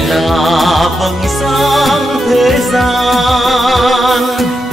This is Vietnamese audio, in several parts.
là vầng sáng thế gian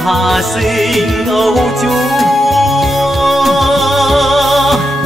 hà sinh âu chúa.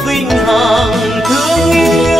Vinh hằng thương yêu,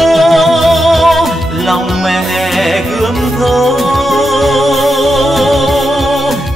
lòng mẹ gươm thấu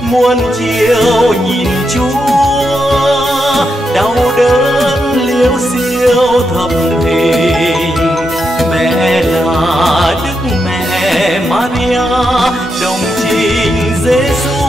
muôn chiều nhìn chúa, đau đớn liêu siêu thầm hình đồng trình Giêsu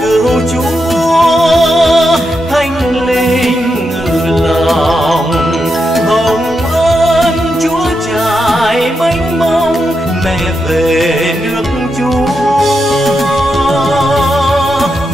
cứu Chúa, thánh linh ngự lòng hồng ơn Chúa trải mênh mông, mẹ về nước Chúa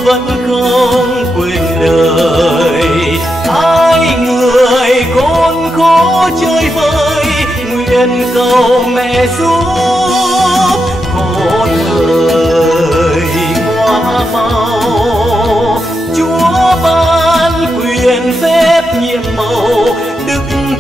vẫn không quên đời, ai người con khó chơi vơi, nguyện cầu mẹ xuống.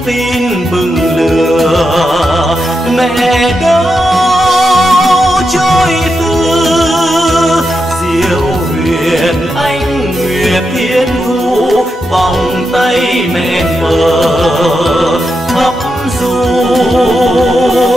Tin bừng lửa. Mẹ đâu trôi tư. Diệu huyền anh nguyệt thiên thu, vòng tay mẹ mở thắp du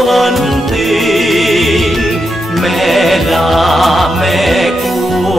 ân tình, mẹ là mẹ của.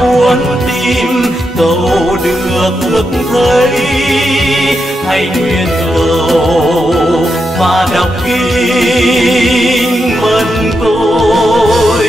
Muốn tim cầu được ước thấy hay nguyên cầu và đọc kinh mân tôi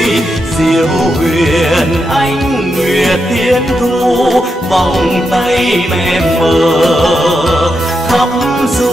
diệu huyền anh nguyệt thiên thu, vòng tay mẹ mở thắp du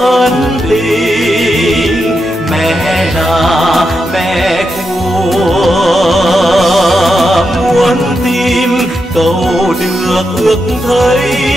ân tình. Mẹ là mẹ của, muốn tim cầu được ước thấy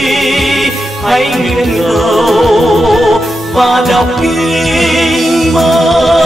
hãy nghiêng đầu và đọc kinh mơ.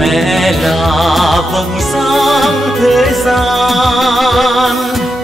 Mẹ là vầng sáng thế gian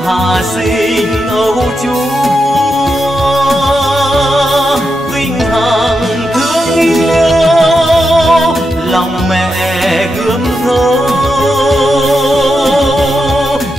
hạ sinh âu chúa. Vinh hằng thương yêu, lòng mẹ gươm thấu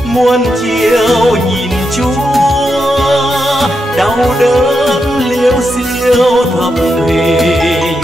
muôn chiều nhìn chúa, đau đớn liêu siêu thập hình.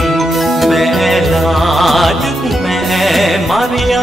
Mẹ là Maria,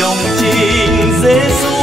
đồng trình Giêsu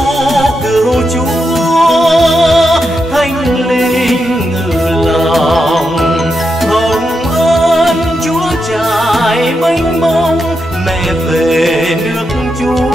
cứu Chúa, thánh linh ngự lòng. Hồng ơn Chúa trải mênh mông, mẹ về nước Chúa.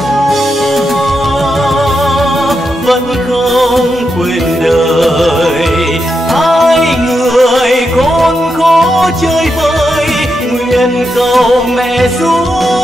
Vẫn không quên đời, hai người con khó chơi vơi, nguyện cầu mẹ giúp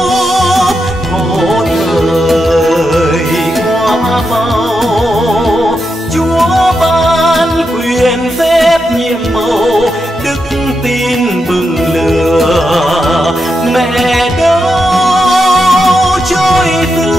màu, đức tin bừng lửa. Mẹ đâu trôi tư,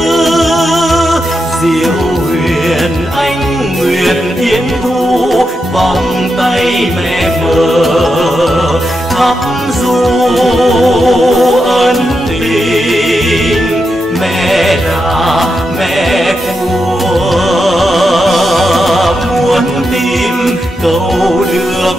diệu huyền anh nguyện thiên thu, vòng tay mẹ mở. Thắp du ân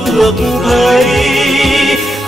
được ước thấy.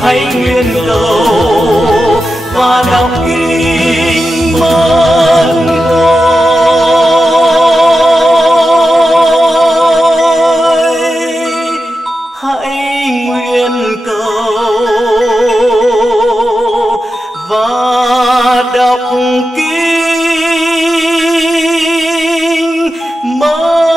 Hãy nguyện cầu và đọc kinh mân ngôi. Hãy nguyện cầu và đọc kinh